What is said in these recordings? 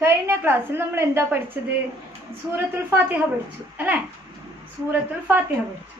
കഴിഞ്ഞ ക്ലാസ്സിൽ നമ്മൾ എന്താ പഠിച്ചത്? സൂറത്തുൽ ഫാത്തിഹ പഠിച്ചു അല്ലേ? സൂറത്തുൽ ഫാത്തിഹ പഠിച്ചു.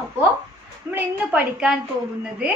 അപ്പോ നമ്മൾ ഇന്ന് പഠിക്കാൻ പോകുന്നത്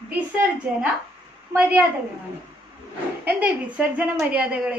വിസർജന മര്യാദകളാണ്. എന്താ വിസർജന മര്യാദകൾ?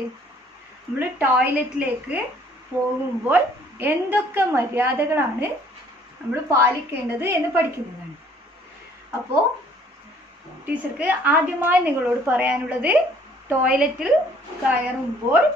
നമ്മൾ ടോയ്ലറ്റിലേക്ക് പോകുമ്പോൾ എന്തൊക്കെ മര്യാദകളാണ് നമ്മൾ പാലിക്കേണ്ടത് എന്ന് പഠിക്കുന്നതാണ്. അപ്പോൾ ടീച്ചർക്ക് ആദ്യമായി നിങ്ങളോട് പറയാനുള്ളത് ടോയ്ലറ്റിൽ കയറുമ്പോൾ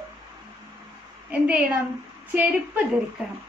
എന്ത് ചെയ്യണം? ചെരുപ്പ് ധരിക്കണം.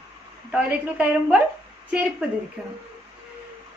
ടോയ്ലറ്റിൽ കയറുമ്പോൾ ചെരുപ്പ് ധരിക്കണം.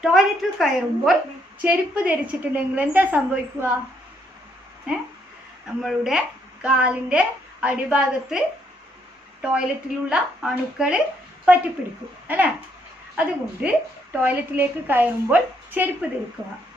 ടോയ്ലറ്റിൽ കയറുമ്പോൾ ചെരുപ്പ് ധരിച്ചിട്ടുണ്ടെങ്കിൽ എന്താ സംഭവിക്കുക? നമ്മളുടെ കാലിന്റെ അടിഭാഗത്ത് ടോയ്ലറ്റിലുള്ള അണുക്കൾ പറ്റിപ്പിടിക്കും. അല്ലേ? അതുകൊണ്ട് ടോയ്ലറ്റിലേക്ക് കയറുമ്പോൾ ചെരുപ്പ് ധരിക്കുക.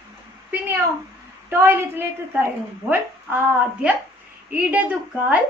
പിന്നെയോ ടോയ്ലറ്റിലേക്ക് കയറുമ്പോൾ ആദ്യം ഇടതുകാൽ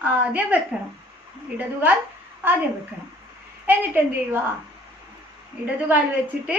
ആദ്യം വെക്കണം. ഇടതുകാൽ ആദ്യം വെക്കണം. എന്നിട്ട് എന്ത് ചെയ്യുക? ഇടതുകാൽ വെച്ചിട്ട്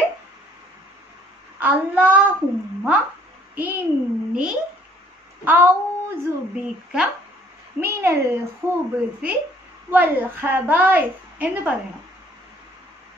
അള്ളാഹുമ്മ ഇന്നി ഔസുബിക്ക മിനൽ ഹുബ്സി വൽ ഖബായിസ് എന്ന് പറയണം.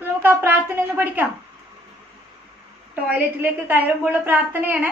നമുക്ക് ആ പ്രാർത്ഥന ഒന്ന് പഠിക്കാം. ടോയ്ലറ്റിലേക്ക് കയറുമ്പോൾ പ്രാർത്ഥനയാണ്.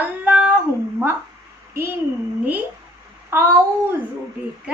അല്ലാഹുമ്മ ഇന്നി ഔസുബിക്ക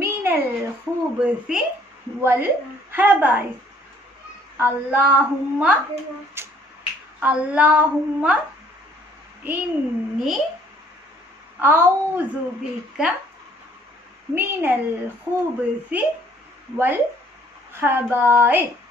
മിനൽ ഹുബ്സി വൽ ഹബൈസ് അല്ലാഹുമ്മ അല്ലാഹുമ്മ ഇന്നി ഔസുബിക്ക മിനൽ ഹുബ്സി വൽ ഹബായിസ്.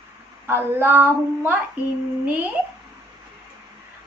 അള്ളാഹുമ്മ ഇന്നി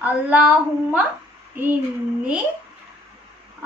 അള്ളാഹുമ്മ ഇന്നി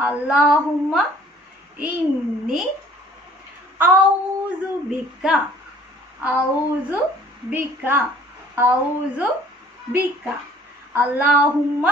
അള്ളാഹുമ്മ ഇന്നി ഔസു ബിക്ക ഔസു ബിക്ക ഔസു ബിക്ക അള്ളാഹുമ്മ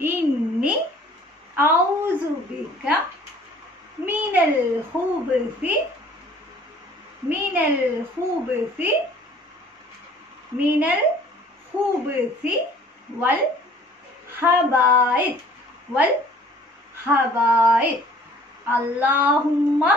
ഇന്നി ഔസു ബിക്ക മിനൽ ഹുബ്സി മിനൽ ഹുബ്സി മിനൽ ഹുബ്സി വൽ ഹബായിസ് വൽ ഹബായിസ് അല്ലാഹുമ്മ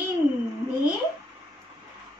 ഇന്നി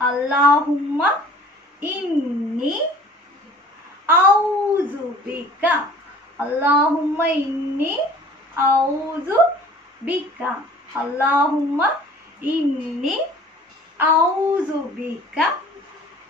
അല്ലാഹുമ്മ ഇന്നി ഔസു ബിക അല്ലാഹുമ്മ ഇന്നി ഔസു ബിക അല്ലാഹുമ്മ ഇന്നി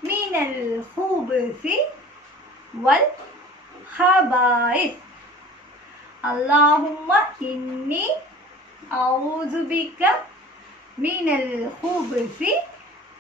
ഔസു ബിക മിനൽ ഹുബ്സി വൽ ഹബായിസ് അല്ലാഹുമ്മ ഇന്നി ഔസു ബിക മിനൽ ഹുബ്സി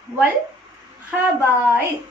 വൽ ഹബായിസ്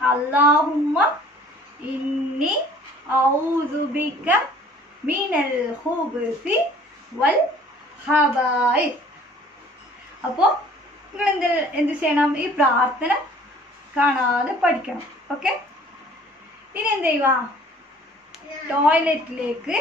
അല്ലാഹുമ്മ ഇന്നി ഔസു ബിക മിനൽ ഹുബ്സി വൽ ഹബായിസ് അപ്പോൾ നിങ്ങൾ എന്ത് എന്ത് ചെയ്യണം ഈ പ്രാർത്ഥന കാണാതെ പഠിക്കണം. ഓക്കെ ഇനി എന്ത് ചെയ്യുക? ടോയ്ലറ്റിലേക്ക്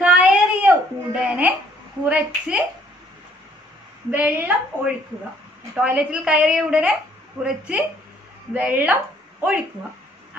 കയറിയ ഉടനെ കുറച്ച് വെള്ളം ഒഴിക്കുക. ടോയ്ലറ്റിൽ കയറിയ ഉടനെ കുറച്ച് വെള്ളം ഒഴിക്കുക.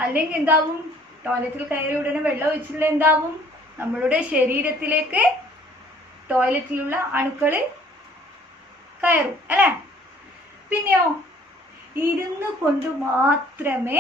അല്ലെങ്കിൽ എന്താവും? ടോയ്ലറ്റിൽ കയറിയ ഉടനെ വെള്ളം ഒഴിച്ചില്ല എന്താവും? നമ്മളുടെ ശരീരത്തിലേക്ക് ടോയ്ലറ്റിലുള്ള അണുക്കൾ കയറും. അല്ലേ? പിന്നെയോ? ഇരുന്നു കൊണ്ട് മാത്രമേ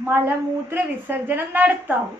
മലമൂത്ര വിസർജനം നടത്താവൂ.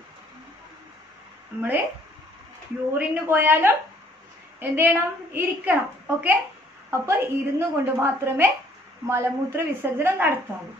നമ്മൾ യൂറിന് പോയാലും എന്ത് ചെയ്യണം? ഇരിക്കണം. ഓക്കെ? അപ്പോൾ ഇരുന്നു കൊണ്ട് മാത്രമേ മലമൂത്ര വിസർജനം നടത്താവൂ.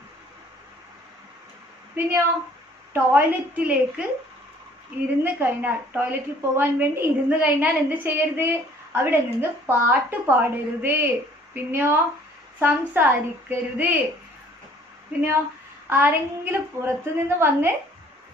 പിന്നെയോ? ടോയ്ലറ്റിലേക്ക് ഇരുന്ന് കഴിഞ്ഞാൽ ടോയ്ലറ്റിൽ പോകാൻ വേണ്ടി ഇരുന്ന് കഴിഞ്ഞാൽ എന്ത് ചെയ്യരുത്? അവിടെ നിന്ന് പാട്ട് പാടരുത്. പിന്നെയോ? സംസാരിക്കരുത്. പിന്നെയോ ആരെങ്കിലും പുറത്തു നിന്ന് വന്ന്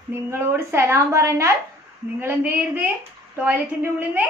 നിങ്ങളോട് സലാം പറഞ്ഞാൽ നിങ്ങൾ എന്ത് ചെയ്യരുത് ടോയ്ലറ്റിന്റെ ഉള്ളിൽ നിന്ന്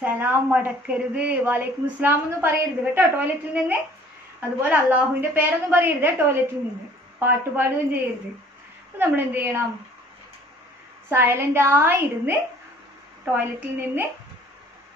സലാം മടക്കരുത്. വാലേക്കും ഇസ്ലാം എന്ന് പറയരുത് കേട്ടോ ടോയ്ലറ്റിൽ നിന്ന്. അതുപോലെ അള്ളാഹുവിന്റെ പേരൊന്നും പറയരുത് ടോയ്ലറ്റിൽ നിന്ന്. പാട്ട് പാടുകയും ചെയ്യരുത്. അപ്പൊ നമ്മൾ എന്ത് ചെയ്യണം സൈലന്റ് ആയിരുന്ന് ടോയ്ലറ്റിൽ നിന്ന്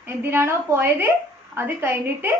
എന്തിനാണോ പോയത്? അത് കഴിഞ്ഞിട്ട്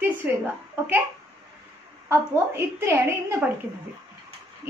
തിരിച്ചു വരിക. ഓക്കെ അപ്പോൾ ഇത്രയാണ് ഇന്ന് പഠിക്കുന്നത്.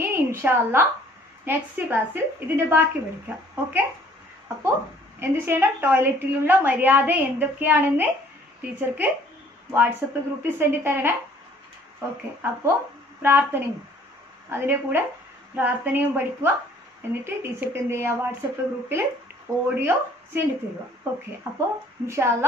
ഇനി ഇൻഷാല്ല നെക്സ്റ്റ് ക്ലാസ്സിൽ ഇതിന്റെ ബാക്കി പഠിക്കാം. ഓക്കെ അപ്പോൾ എന്ത് ചെയ്യണം? ടോയ്ലറ്റിലുള്ള മര്യാദ എന്തൊക്കെയാണെന്ന് ടീച്ചർക്ക് വാട്സപ്പ് ഗ്രൂപ്പിൽ സെൻഡ് തരണേ. ഓക്കെ അപ്പോൾ പ്രാർത്ഥനയും അതിന്റെ കൂടെ പ്രാർത്ഥനയും പഠിക്കുക. എന്നിട്ട് ടീച്ചർക്ക് എന്ത് ചെയ്യുക വാട്സപ്പ് ഗ്രൂപ്പിൽ ഓഡിയോ സെൻഡ് തരിക. ഓക്കെ അപ്പോൾ ഇൻഷാല്ല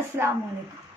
അസ്സാം വലൈക്കും